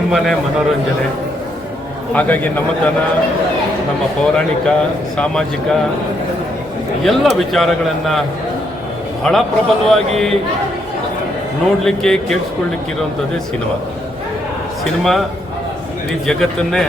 ಸಿನಿಮಾನೇ ಮನೋರಂಜನೆ. ಹಾಗಾಗಿ ನಮ್ಮತನ ನಮ್ಮ ಪೌರಾಣಿಕ, ಸಾಮಾಜಿಕ, ಎಲ್ಲ ವಿಚಾರಗಳನ್ನು ಬಹಳ ಪ್ರಬಲವಾಗಿ ನೋಡಲಿಕ್ಕೆ, ಕೇಳಿಸ್ಕೊಳ್ಳಿಕ್ಕಿರುವಂಥದ್ದೇ ಸಿನಿಮಾ. ಸಿನಿಮಾ ಇಡೀ ಜಗತ್ತನ್ನೇ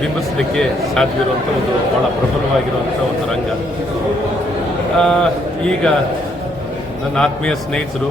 ಬಿಂಬಿಸಲಿಕ್ಕೆ ಸಾಧ್ಯವಿರುವಂಥ ಒಂದು ಭಾಳ ಪ್ರಬಲವಾಗಿರುವಂಥ ಒಂದು ರಂಗ. ಈಗ ನನ್ನ ಆತ್ಮೀಯ ಸ್ನೇಹಿತರು,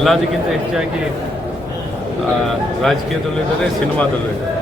ಎಲ್ಲದಕ್ಕಿಂತ ಹೆಚ್ಚಾಗಿ ರಾಜಕೀಯದಲ್ಲೂ ಇದ್ದಾರೆ ಸಿನಿಮಾದಲ್ಲೂ ಇದ್ದಾರೆ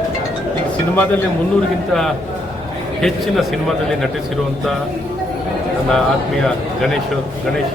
ಈಗ ಸಿನಿಮಾದಲ್ಲಿ ಮುನ್ನೂರಿಗಿಂತ ಹೆಚ್ಚಿನ ಸಿನಿಮಾದಲ್ಲಿ ನಟಿಸಿರುವಂಥ ನನ್ನ ಆತ್ಮೀಯ ಗಣೇಶ್ ಗಣೇಶ್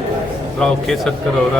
ರಾವ್ ಕೇಸತ್ಕರ್ ಅವರ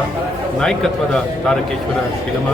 ನಾಯಕತ್ವದ ತಾರಕೇಶ್ವರ ಸಿನಿಮಾ.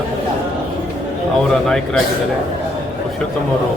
ಅವರ ನಾಯಕರಾಗಿದ್ದಾರೆ. ಪುರುಷೋತ್ತಮ್ ಅವರು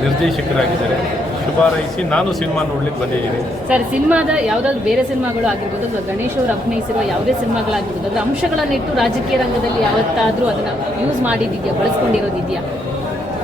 ನಿರ್ದೇಶಕರಾಗಿದ್ದಾರೆ. ಶುಭ ಹಾರೈಸಿ ನಾನು ಸಿನಿಮಾ ನೋಡ್ಲಿಕ್ಕೆ ಬಂದಿದ್ದೀನಿ. ಸರ್ ಸಿನಿಮಾದ ಯಾವ್ದಾದ್ರು ಬೇರೆ ಸಿನಿಮಾಗಳು ಆಗಿರ್ಬೋದು ಅಥವಾ ಗಣೇಶ್ ಅವರು ಅಭಿನಯಿಸಿರುವ ಯಾವುದೇ ಸಿನಿಮಾಗಳಾಗಿರ್ಬೋದು ಅದರ ಅಂಶಗಳನ್ನಿಟ್ಟು ರಾಜಕೀಯ ರಂಗದಲ್ಲಿ ಯಾವತ್ತಾದರೂ ಅದನ್ನ ಯೂಸ್ ಮಾಡಿದ್ಯಾ ಬಳಸ್ಕೊಂಡಿರೋದಿದೆಯಾ?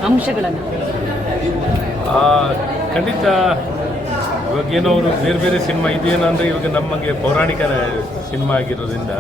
ಅಂಶಗಳನ್ನು. ಖಂಡಿತ ಇವಾಗ ಏನೋ ಅವರು ಬೇರೆ ಬೇರೆ ಸಿನಿಮಾ ಇದೇನಂದರೆ ಇವಾಗ ನಮಗೆ ಪೌರಾಣಿಕ ಸಿನಿಮಾ ಆಗಿರೋದ್ರಿಂದ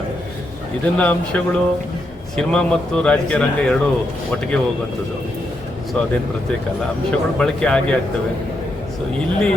ಇದನ್ನ ಅಂಶಗಳು ಸಿನಿಮಾ ಮತ್ತು ರಾಜಕೀಯ ರಂಗ ಎರಡೂ ಒಟ್ಟಿಗೆ ಹೋಗುವಂಥದ್ದು. ಸೊ ಅದೇನು ಪ್ರತ್ಯೇಕ ಅಲ್ಲ ಅಂಶಗಳು ಬಳಕೆ ಆಗೇ ಆಗ್ತವೆ. ಸೊ ಇಲ್ಲಿ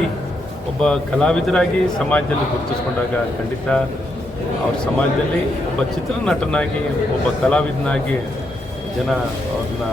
ಒಬ್ಬ ಕಲಾವಿದರಾಗಿ ಸಮಾಜದಲ್ಲಿ ಗುರುತಿಸ್ಕೊಂಡಾಗ ಖಂಡಿತ ಅವ್ರ ಸಮಾಜದಲ್ಲಿ ಒಬ್ಬ ಚಿತ್ರನಟನಾಗಿ, ಒಬ್ಬ ಕಲಾವಿದನಾಗಿ ಜನ ಅವ್ರನ್ನ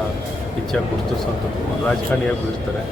ಹೆಚ್ಚಾಗಿ ಗುರುತಿಸುವಂಥದ್ದು ರಾಜಕಾರಣಿಯಾಗೂ ಇರ್ತಾರೆ.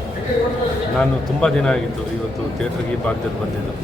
ನಾನು ತುಂಬ ದಿನ ಆಗಿತ್ತು ಇವತ್ತು ಥಿಯೇಟ್ರಿಗೆ ಈ ಭಾಗದಲ್ಲಿ ಬಂದಿದ್ದು.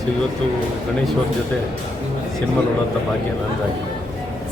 ಸೊ ಇವತ್ತು ಗಣೇಶ್ ಅವ್ರ ಜೊತೆ ಸಿನಿಮಾ ನೋಡುವಂಥ ಭಾಗ್ಯ ನನ್ನದಾಗಿದೆ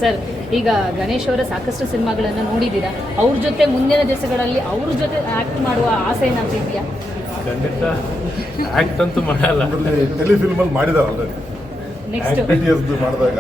ಸರ್, ಈಗ ಗಣೇಶ್ ಅವರ ಸಾಕಷ್ಟು ಸಿನಿಮಾಗಳನ್ನು ನೋಡಿದ್ದೀರಾ? ಅವ್ರ ಜೊತೆ ಮುಂದಿನ ದಿವಸಗಳಲ್ಲಿ ಅವ್ರ ಜೊತೆ ಆ್ಯಕ್ಟ್ ಮಾಡುವ ಆಸೆ ಏನಾದರೂ ಇದೆಯಾ ಖಂಡಿತ. ಆ್ಯಕ್ಟ್ ಅಂತೂ ಮಾಡಲ್ಲ. ಟೆಲಿಫಿಲ್ಮ್ ಅಲ್ಲಿ ಮಾಡಿದಾರ ಆಲ್ರೆಡಿ ಮಾಡಿದಾಗ.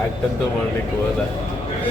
ಆ್ಯಕ್ಟ್ ಅಂತೂ ಮಾಡ್ಲಿಕ್ಕೆ ಹೋದ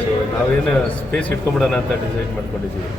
ಸೊ ನಾವೇನು ಸ್ಪೇಸ್ ಇಟ್ಕೊಂಬಿಡೋಣ ಅಂತ ಡಿಸೈಡ್ ಮಾಡ್ಕೊಂಡಿದ್ದೀವಿ.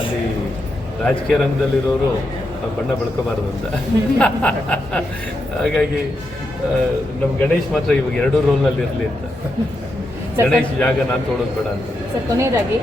ಅಲ್ಲಿ ರಾಜಕೀಯ ರಂಗದಲ್ಲಿರೋರು ಬಣ್ಣ ಬೆಳ್ಕೋಬಾರ್ದು ಅಂತ. ಹಾಗಾಗಿ ನಮ್ಮ ಗಣೇಶ್ ಮಾತ್ರ ಇವಾಗ ಎರಡೂ ರೋಲ್ನಲ್ಲಿ ಇರಲಿ ಅಂತ. ಗಣೇಶ್ ಜಾಗ ನಾನು ತೋಡೋದು ಬೇಡ ಅಂತ. ಸರ್ ಕೊನೆಯದಾಗಿ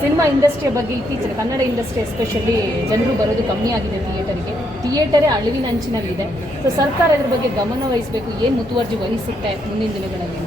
ಸಿನಿಮಾ ಇಂಡಸ್ಟ್ರಿಯ ಬಗ್ಗೆ ಇತ್ತೀಚೆಗೆ ಕನ್ನಡ ಇಂಡಸ್ಟ್ರಿ ಎಸ್ಪೆಷಲಿ ಜನರು ಬರೋದು ಕಮ್ಮಿ ಆಗಿದೆ ಥಿಯೇಟರ್ಗೆ. ಥಿಯೇಟರೇ ಅಳಿವಿನ ಅಂಚಿನಲ್ಲಿದೆ. ಸೊ ಸರ್ಕಾರ ಇದ್ರ ಬಗ್ಗೆ ಗಮನ ವಹಿಸಬೇಕು ಏನು ಮುತುವರ್ಜಿ ವಹಿಸುತ್ತೆ ಮುಂದಿನ ದಿನಗಳಲ್ಲಿ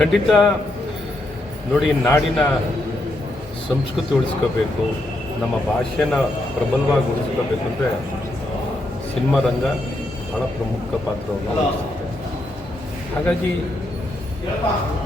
ಖಂಡಿತ ನೋಡಿ ನಾಡಿನ ಸಂಸ್ಕೃತಿ ಉಳಿಸ್ಕೋಬೇಕು ನಮ್ಮ ಭಾಷೆನ ಪ್ರಬಲವಾಗಿ ಉಳಿಸ್ಕೋಬೇಕು ಅಂದರೆ ಸಿನಿಮಾ ರಂಗ ಭಾಳ ಪ್ರಮುಖ ಪಾತ್ರವನ್ನು ವಹಿಸುತ್ತೆ. ಹಾಗಾಗಿ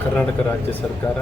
ಕರ್ನಾಟಕ ರಾಜ್ಯ ಸರ್ಕಾರ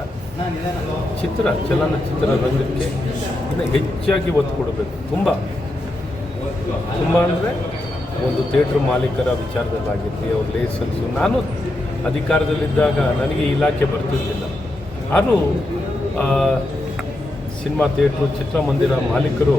ಚಿತ್ರ, ಚಲನಚಿತ್ರ ರಂಗಕ್ಕೆ ಇನ್ನು ಹೆಚ್ಚಾಗಿ ಒತ್ತು ಕೊಡಬೇಕು. ತುಂಬ. ತುಂಬ ಅಂದರೆ ಒಂದು ಥಿಯೇಟ್ರ್ ಮಾಲೀಕರ ವಿಚಾರದಲ್ಲಾಗಿರಲಿ, ಅವ್ರ ಲೈಸೆನ್ಸು. ನಾನು ಅಧಿಕಾರದಲ್ಲಿದ್ದಾಗ ನನಗೆ ಇಲಾಖೆ ಬರ್ತಿರ್ಲಿಲ್ಲ. ಆದರೂ ಸಿನಿಮಾ ಥಿಯೇಟ್ರು, ಚಿತ್ರಮಂದಿರ ಮಾಲೀಕರು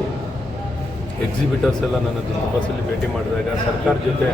ಎಕ್ಸಿಬಿಟರ್ಸ್ ಎಲ್ಲ ನನ್ನ ಬಸ್ಸಲ್ಲಿ ಭೇಟಿ ಮಾಡಿದಾಗ ಸರ್ಕಾರ ಜೊತೆ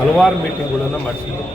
ಹಲವಾರು ಮೀಟಿಂಗ್ಗಳನ್ನು ಮಾಡಿಸಿದ್ರು.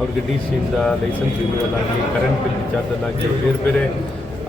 ಅವ್ರಿಗೆ ಡಿ ಸಿಯಿಂದ ಲೈಸೆನ್ಸ್ ರಿನ್ಯೂವಲ್ ಆಗಲಿ ಕರೆಂಟ್ ಬಿಲ್ ವಿಚಾರದಲ್ಲಾಗಲಿ ಬೇರೆ ಬೇರೆ,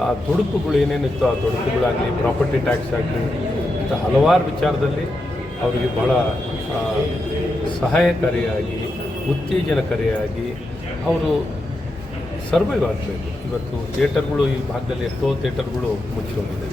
ಆ ತೊಡಕುಗಳು ಏನೇನಿತ್ತು ಆ ತೊಡಕುಗಳಾಗಲಿ ಪ್ರಾಪರ್ಟಿ ಟ್ಯಾಕ್ಸ್ ಆಗಲಿ, ಇಂಥ ಹಲವಾರು ವಿಚಾರದಲ್ಲಿ ಅವರಿಗೆ ಭಾಳ ಸಹಾಯಕಾರಿಯಾಗಿ, ಉತ್ತೇಜನಕಾರಿಯಾಗಿ ಅವರು ಸರ್ವೈವ್ ಆಗಬೇಕು. ಇವತ್ತು ಥಿಯೇಟರ್ಗಳು ಈ ಭಾಗದಲ್ಲಿ ಎಷ್ಟೋ ಥಿಯೇಟರ್ಗಳು ಮುಚ್ಚೋಗಿದೆ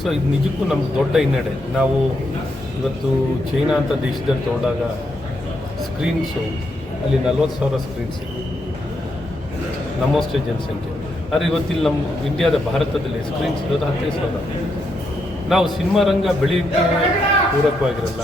ಸೊ, ಇದು ನಿಜಕ್ಕೂ ನಮ್ಗೆ ದೊಡ್ಡ ಹಿನ್ನಡೆ. ನಾವು ಇವತ್ತು ಚೈನಾ ಅಂತ ದೇಶದಲ್ಲಿ ತೊಗೊಂಡಾಗ ಸ್ಕ್ರೀನ್ಸು ಅಲ್ಲಿ ನಲ್ವತ್ತು ಸಾವಿರ ಸ್ಕ್ರೀನ್ಸ್ ನಮ್ಮಷ್ಟೇ ಜನಸಂಖ್ಯೆ. ಆದರೆ ಇವತ್ತಿಲ್ಲಿ ನಮ್ಮ ಇಂಡಿಯಾದ ಭಾರತದಲ್ಲಿ ಸ್ಕ್ರೀನ್ಸ್ ಇರೋದು ಹತ್ತೈದು ಸಾವಿರ. ನಾವು ಸಿನಿಮಾ ರಂಗ ಬೆಳೆಯೋಕ್ಕೆ ಪೂರಕವಾಗಿರಲ್ಲ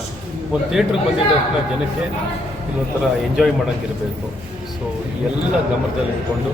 ಒಂದು ಥಿಯೇಟ್ರಿಗೆ ಬಂದಿದ್ದ ತಕ್ಷಣ ಜನಕ್ಕೆ ಇನ್ನೊಂಥರ ಎಂಜಾಯ್ ಮಾಡೋಂಗಿರಬೇಕು. ಸೊ ಎಲ್ಲ ಗಮನದಲ್ಲಿ ಇಟ್ಕೊಂಡು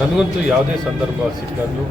ನನಗಂತೂ ಯಾವುದೇ ಸಂದರ್ಭ ಸಿಕ್ಕಾಗಲೂ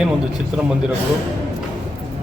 ಏನೊಂದು ಚಿತ್ರಮಂದಿರಗಳು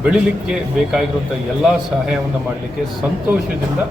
ಬೆಳಿಲಿಕ್ಕೆ ಬೇಕಾಗಿರುವಂಥ ಎಲ್ಲ ಸಹಾಯವನ್ನು ಮಾಡಲಿಕ್ಕೆ ಸಂತೋಷದಿಂದ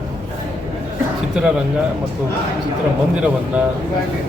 ಚಿತ್ರರಂಗ ಮತ್ತು ಚಿತ್ರಮಂದಿರವನ್ನು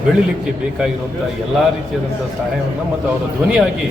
ಬೆಳಿಲಿಕ್ಕೆ ಬೇಕಾಗಿರುವಂಥ ಎಲ್ಲ ರೀತಿಯಾದಂಥ ಸಹಾಯವನ್ನು ಮತ್ತು ಅವರ ಧ್ವನಿಯಾಗಿ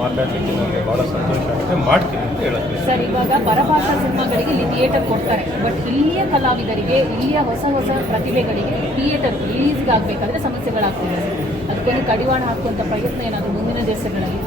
ಮಾತಾಡಲಿಕ್ಕೆ ನನಗೆ ಭಾಳ ಸಂತೋಷ ಆಗುತ್ತೆ. ಮಾಡ್ತೀನಿ ಅಂತ ಹೇಳುತ್ತೆ ಸರ್ ಇವಾಗ ಪರಭಾಷಾ ಸಿನಿಮಾಗಳಿಗೆ ಇಲ್ಲಿ ಥಿಯೇಟರ್ ಕೊಡ್ತಾರೆ. ಬಟ್ ಇಲ್ಲಿಯ ಕಲಾವಿದರಿಗೆ ಇಲ್ಲಿಯ ಹೊಸ ಹೊಸ ಪ್ರತಿಭೆಗಳಿಗೆ ಥಿಯೇಟರ್ ರಿಲೀಸ್ಗೆ ಆಗಬೇಕಾದ್ರೆ ಸಮಸ್ಯೆಗಳಾಗ್ತಿದೆ ಸರ್. ಅದಕ್ಕೊಂದು ಕಡಿವಾಣ ಹಾಕುವಂಥ ಪ್ರಯತ್ನ ಏನಾದರೂ ಮುಂದಿನ ದೇಶಗಳಲ್ಲಿ?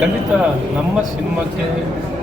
ಖಂಡಿತ ನಮ್ಮ ಸಿನಿಮಾಕ್ಕೆ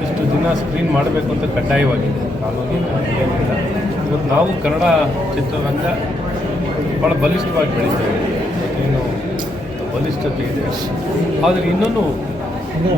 ಇಷ್ಟು ದಿನ ಸ್ಕ್ರೀನ್ ಮಾಡಬೇಕು ಅಂತ ಕಡ್ಡಾಯವಾಗಿದೆ. ಕಾನೂನಿನ ಏನಿಲ್ಲ ಇವತ್ತು ನಾವು ಕನ್ನಡ ಚಿತ್ರರಂಗ ಭಾಳ ಬಲಿಷ್ಠವಾಗಿ ಬೆಳೀತೇವೆ. ಏನು ಬಲಿಷ್ಠತೆ ಇದೆ. ಆದರೆ ಇನ್ನೊಂದು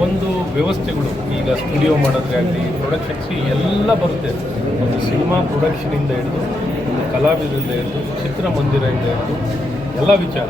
ಒಂದು ವ್ಯವಸ್ಥೆಗಳು, ಈಗ ಸ್ಟುಡಿಯೋ ಮಾಡೋದ್ರೆ ಆಗಲಿ ಪ್ರೊಡಕ್ಷನ್ಸ್ ಎಲ್ಲ ಬರುತ್ತೆ. ಒಂದು ಸಿನಿಮಾ ಪ್ರೊಡಕ್ಷನಿಂದ ಹಿಡಿದು, ಒಂದು ಕಲಾವಿದರಿಂದ ಹಿಡಿದು ಚಿತ್ರಮಂದಿರದಿಂದ ಹಿಡಿದು, ಎಲ್ಲ ವಿಚಾರ.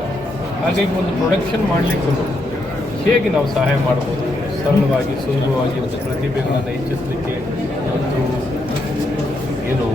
ಹಾಗಾಗಿ ಒಂದು ಪ್ರೊಡಕ್ಷನ್ ಮಾಡಲಿಕ್ಕೂ ಹೇಗೆ ನಾವು ಸಹಾಯ ಮಾಡ್ಬೋದು? ಸರಳವಾಗಿ, ಸುಲಭವಾಗಿ ಒಂದು ಪ್ರತಿಭೆಗಳನ್ನು ಹೆಚ್ಚಿಸಲಿಕ್ಕೆ ಮತ್ತು ಏನು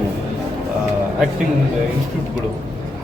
ಆ್ಯಕ್ಟಿಂಗ್ ಇನ್ಸ್ಟಿಟ್ಯೂಟ್ಗಳು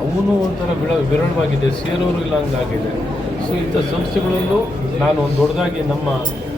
ಅವನು ಒಂಥರ ವಿರ, ವಿರಳವಾಗಿದೆ, ಸೇರೋರು ಇಲ್ಲ ಹಂಗಾಗಿದೆ ಸೊ ಇಂಥ ಸಂಸ್ಥೆಗಳಲ್ಲೂ ನಾನು ಒಂದು ದೊಡ್ಡದಾಗಿ ನಮ್ಮ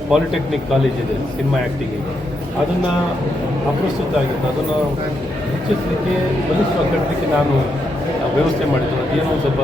ಪಾಲಿಟೆಕ್ನಿಕ್ ಕಾಲೇಜ್ ಇದೆ ಸಿನಿಮಾ ಆ್ಯಕ್ಟಿಂಗಿಗೆ ಅದನ್ನು ಅಪ್ರಸ್ತುತ ಆಗಿತ್ತು ಅದನ್ನು ಹೆಚ್ಚಿಸಲಿಕ್ಕೆ ಬಲಿಸುವ ಕಟ್ಟಲಿಕ್ಕೆ ನಾನು ವ್ಯವಸ್ಥೆ ಮಾಡಿದ್ದು. ಅದೇನೋ ಸ್ವಲ್ಪ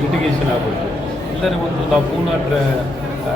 ಲಿಟಿಗೇಷನ್ ಆಗುತ್ತೆ ಇಲ್ಲದೆ ಒಂದು ನಾವು ಪೂನಾ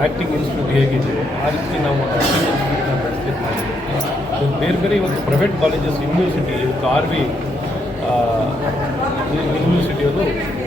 ಆ್ಯಕ್ಟಿಂಗ್ ಇನ್ಸ್ಟಿಟ್ಯೂಟ್ ಹೇಗಿದೆ, ಆ ರೀತಿ ನಾವು ಆ್ಯಕ್ಟಿಂಗ್ ಇನ್ಸ್ಟಿಟ್ಯೂಟ್ನ ಸೊ ಬೇರೆ ಬೇರೆ ಇವತ್ತು ಪ್ರೈವೇಟ್ ಕಾಲೇಜಸ್ ಯೂನಿವರ್ಸಿಟಿ ಇವತ್ತು ಆರ್ ಬಿ ಯೂನಿವರ್ಸಿಟಿಯಲ್ಲೂ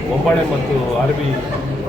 ಬೊಂಬಾಳೆ ಮತ್ತು ಆರ್ ಬಿ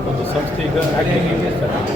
ಒಂದು ಸಂಸ್ಥೆ ಈಗ ಆ್ಯಕ್ಟಿಂಗ್ ಸ್ಟಾರ್ಟ್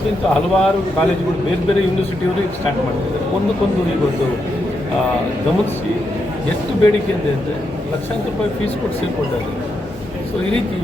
ಸೊ ಇಂಥ ಹಲವಾರು ಕಾಲೇಜುಗಳು ಬೇರೆ ಬೇರೆ ಯೂನಿವರ್ಸಿಟಿಯವರು ಈಗ ಸ್ಟಾರ್ಟ್ ಮಾಡ್ತಿದ್ದಾರೆ. ಒಂದಕ್ಕೊಂದು ಇವತ್ತು ಗಮನಿಸಿ ಎಷ್ಟು ಬೇಡಿಕೆ ಇದೆ ಅಂದರೆ ಲಕ್ಷಾಂತರ ರೂಪಾಯಿ ಫೀಸ್ ಕೊಟ್ಟು ಸೇರ್ಕೊಂಡಿದ್ದಾರೆ ಸೊ ಈ ರೀತಿ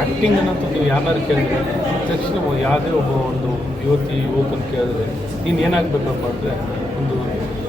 ಆ್ಯಕ್ಟಿಂಗ್ ಅನ್ನೋದು ನೀವು ಯಾರು ಕೇಳಿದ್ರೆ, ತಕ್ಷಣ ಯಾವುದೇ ಒಬ್ಬ ಒಂದು ಯುವತಿ, ಯುವಕನ ಕೇಳಿದ್ರೆ, ನೀನು ಏನಾಗಬೇಕಪ್ಪ ಅಂದರೆ ಒಂದು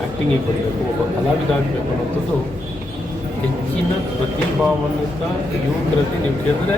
ಆ್ಯಕ್ಟಿಂಗಿಗೆ ಬರಬೇಕು, ಒಬ್ಬ ಕಲಾವಿದ ಆಗಬೇಕು ಅನ್ನೋಂಥದ್ದು ಹೆಚ್ಚಿನ ಪ್ರತಿಭಾವಂತ ಯುವಕರಲ್ಲಿ ನೀವು ಕೇಳಿದ್ರೆ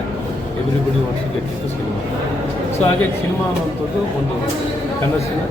ಎವ್ರಿಬಡಿ ವಾಟ್ಸ್ ಗೆಟ್ಟಿದ್ದು ಸಿನಿಮಾ. ಸೊ ಹಾಗೆ ಸಿನಿಮಾ ಅನ್ನುವಂಥದ್ದು ಒಂದು ಕನಸಿನ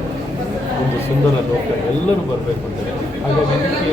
ಒಂದು ಸುಂದರ ಲೋಕ. ಎಲ್ಲರೂ ಬರಬೇಕು ಅಂತಾರೆ ಹಾಗಾಗಿ ಇದಕ್ಕೆ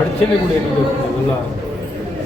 ಅಡಚಣೆಗಳು ಏನಿದೆ ಇವೆಲ್ಲ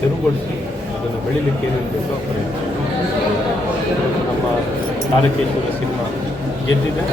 ತೆರವುಗೊಳಿಸಿ, ಅದನ್ನು ಬೆಳಿಲಿಕ್ಕೆ ಏನೇನು ಬೇಕೋ ಪ್ರಯತ್ನ. ನಮ್ಮ ತಾರಕೇಶ್ವರ ಸಿನಿಮಾ ಗೆದ್ದಿದೆ.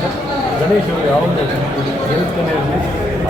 ಗಣೇಶ್ ಅವರು ಯಾವುದೇ ಗೆಲ್ತಾನೆ ಇರಲಿ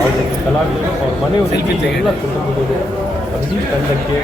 ಆ ಕಲಾವಿದರು ಅವ್ರ ಮನೆಯವರು ಎಲ್ಲ ಕುಟುಂಬದವರು ಇಡೀ ತಂಡಕ್ಕೆ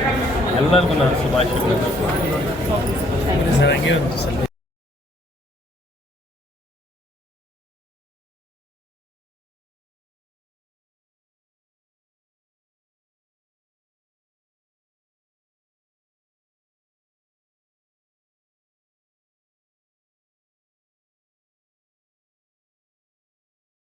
ಎಲ್ಲರಿಗೂ ನಾನು ಶುಭಾಶಯಗಳನ್ನು ಕೋರ್ತೀನಿ.